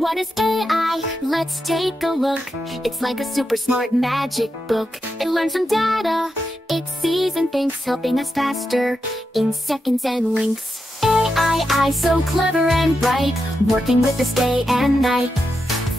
What is AI? Let's take a look. It's like a super smart magic book. It learns from data. It sees and thinks, helping us faster in seconds and links. AI, so clever and bright, working with us day and night.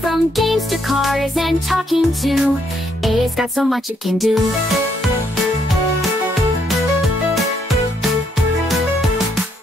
From games to cars and talking to, AI's got so much it can do.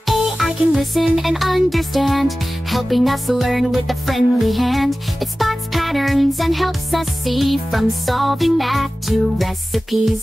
AI can listen and understand, helping us learn with a friendly hand. It spots patterns and helps us see from solving math to recipes.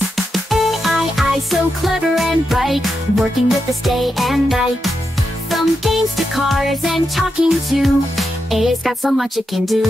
AI, so clever and bright, working with us day and night. From games to cars and talking to, AI's got so much it can do.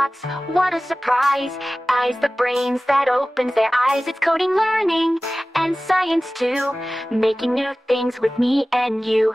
Chatbots, what a surprise. Eyes the brains that opens their eyes. It's coding, learning, and science too. Making new things with me and you.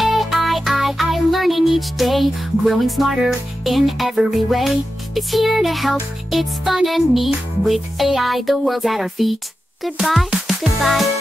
AI, I, I, learning each day. Growing smarter in every way. It's here to help, it's fun and neat. With AI, the world's at our feet. Goodbye, goodbye